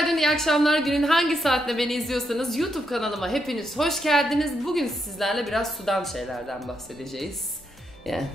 günaydın, iyi akşamlar. Günün hangi saatte beni izliyorsanız YouTube kanalıma hepiniz hoş geldiniz. Bugün sizlerle biraz sudan şeylerden bahsedeceğiz. Yani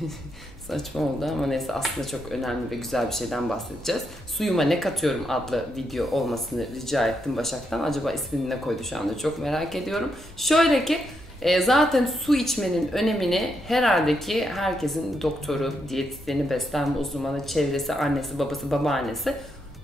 saçma oldu ama neyse aslında çok önemli ve güzel bir şeyden bahsedeceğiz. Suyuma ne katıyorum adlı video olmasını rica ettim Başak'tan. Acaba ismini ne koydu şu anda çok merak ediyorum. Şöyle ki e, zaten su içmenin önemini herhalde ki herkesin doktoru, diyetisyeni, beslenme uzmanı, çevresi, annesi, babası, babaannesi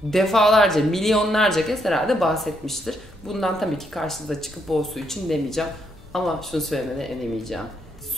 defalarca, milyonlarca kez herhalde bahsetmiştir. Bundan tabii ki karşınıza çıkıp bol su için demeyeceğim. Ama şunu söylemeden edemeyeceğim.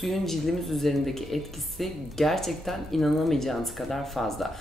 Suyun cildimiz üzerindeki etkisi gerçekten inanamayacağınız kadar fazla.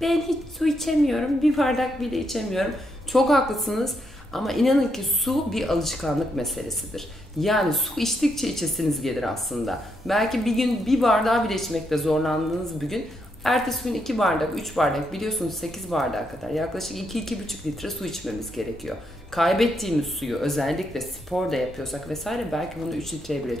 Ben hiç su içemiyorum, bir bardak bile içemiyorum. Çok haklısınız. Ama inanın ki su bir alışkanlık meselesidir. Yani su içtikçe içesiniz gelir aslında. Belki bir gün bir bardağı bile içmekte zorlandığınız bir gün Ertesi gün 2 bardak, 3 bardak biliyorsunuz 8 bardağa kadar yaklaşık 2-2,5 litre su içmemiz gerekiyor. Kaybettiğimiz suyu özellikle spor da yapıyorsak vesaire belki bunu 3 litreye bile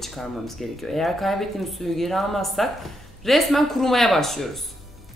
çıkarmamız gerekiyor. Eğer kaybettiğimiz suyu geri almazsak resmen kurumaya başlıyoruz.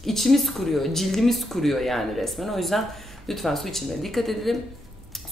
İçimiz kuruyor, cildimiz kuruyor yani resmen. O yüzden lütfen su içmeye dikkat edelim.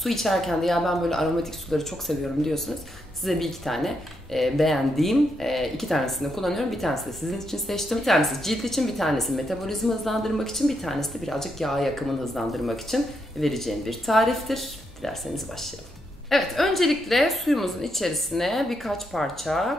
Su içerken de ya ben böyle aromatik suları çok seviyorum diyorsunuz. Size bir iki tane e, beğendiğim e, iki tanesini kullanıyorum. Bir tanesi de sizin için seçtim. Bir tanesi cilt için, bir tanesi metabolizma hızlandırmak için, bir tanesi de birazcık yağ yakımını hızlandırmak için vereceğim bir tariftir. Dilerseniz başlayalım. Evet, öncelikle suyumuzun içerisine birkaç parça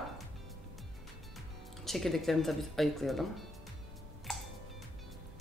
çekirdeklerini tabii ayıklayalım.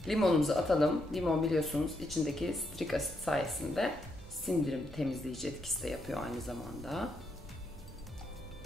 Limonumuzu atalım. Limon biliyorsunuz içindeki strik asit sayesinde sindirim temizleyici etkisi de yapıyor aynı zamanda.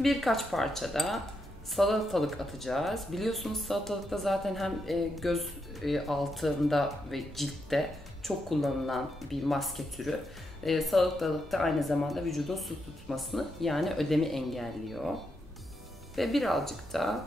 Birkaç parça da salatalık atacağız. Biliyorsunuz salatalıkta zaten hem e, göz e, altında ve ciltte çok kullanılan bir maske türü. E, salatalık da aynı zamanda vücudun su tutmasını yani ödemi engelliyor. Ve birazcık da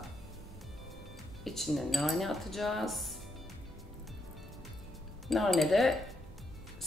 içine nane atacağız. Nane de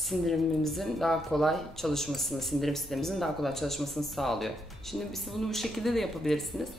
sindirimimizin daha kolay çalışmasını, sindirim sistemimizin daha kolay çalışmasını sağlıyor. Şimdi siz bunu bu şekilde de yapabilirsiniz.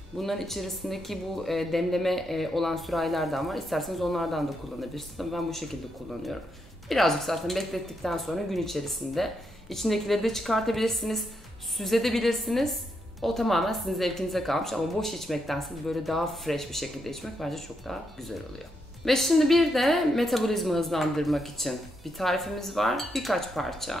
Bunların içerisindeki bu e, demleme e, olan sürahilerden var. İsterseniz onlardan da kullanabilirsiniz ama ben bu şekilde kullanıyorum. Birazcık zaten beklettikten sonra gün içerisinde içindekileri de çıkartabilirsiniz, süzebilirsiniz. O tamamen sizin zevkinize kalmış ama boş içmektense böyle daha fresh bir şekilde içmek bence çok daha güzel oluyor. Ve şimdi bir de metabolizma hızlandırmak için bir tarifimiz var. Birkaç parça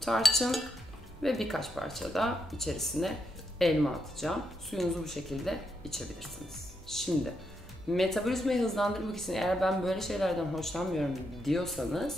tarçın ve birkaç parça da içerisine elma atacağım. Suyunuzu bu şekilde içebilirsiniz. Şimdi metabolizmayı hızlandırmak için eğer ben böyle şeylerden hoşlanmıyorum diyorsanız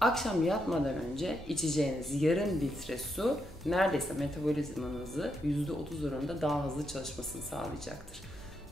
akşam yatmadan önce içeceğiniz yarım litre su neredeyse metabolizmanızı %30 oranında daha hızlı çalışmasını sağlayacaktır.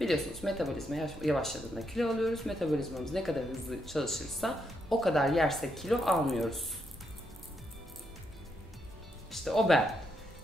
Biliyorsunuz metabolizma yavaşladığında kilo alıyoruz. Metabolizmamız ne kadar hızlı çalışırsa o kadar yersek kilo almıyoruz. İşte o ben.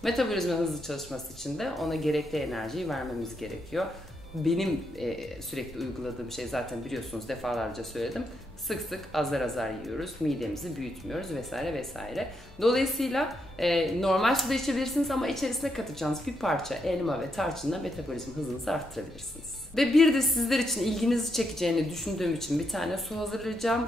Metabolizma hızlı çalışması için de ona gerekli enerjiyi vermemiz gerekiyor. Benim e, sürekli uyguladığım şey zaten biliyorsunuz defalarca söyledim. Sık sık azar azar yiyoruz, midemizi büyütmüyoruz vesaire vesaire. Dolayısıyla e, normal suda içebilirsiniz ama içerisine katacağınız bir parça elma ve tarçınla metabolizma hızınızı arttırabilirsiniz. Ve bir de sizler için ilginizi çekeceğini düşündüğüm için bir tane su hazırlayacağım.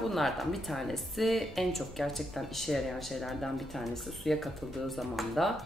Bunlardan bir tanesi en çok gerçekten işe yarayan şeylerden bir tanesi suya katıldığı zaman da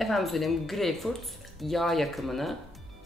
efendim söyleyeyim greyfurt yağ yakımını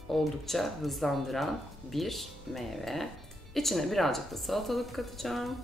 oldukça hızlandıran bir meyve. İçine birazcık da salatalık katacağım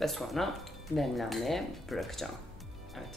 ve sonra demlenmeye bırakacağım. Evet.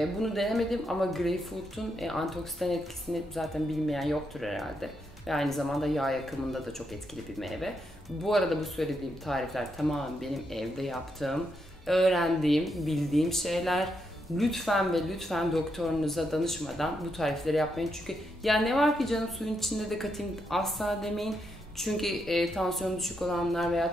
E, bunu denemedim ama greyfurt'un e, antioksidan etkisini zaten bilmeyen yoktur herhalde. Ve aynı zamanda yağ yakımında da çok etkili bir meyve. Bu arada bu söylediğim tarifler tamamen benim evde yaptığım, öğrendiğim, bildiğim şeyler lütfen ve lütfen doktorunuza danışmadan bu tarifleri yapmayın. Çünkü ya ne var ki canım suyun içinde de katayım asla demeyin. Çünkü e, tansiyonu düşük olanlar veya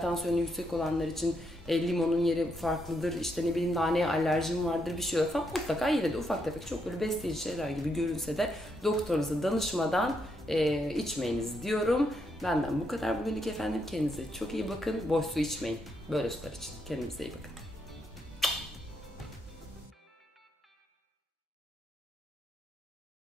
tansiyonu yüksek olanlar için e, limonun yeri farklıdır. İşte ne bileyim naneye alerjim vardır bir şey falan. Mutlaka yine de ufak tefek çok böyle besleyici şeyler gibi görünse de doktorunuza danışmadan e, içmeyiniz diyorum. Benden bu kadar bugünlük efendim. Kendinize çok iyi bakın. Boş su içmeyin. Böyle sular için. Kendinize iyi bakın.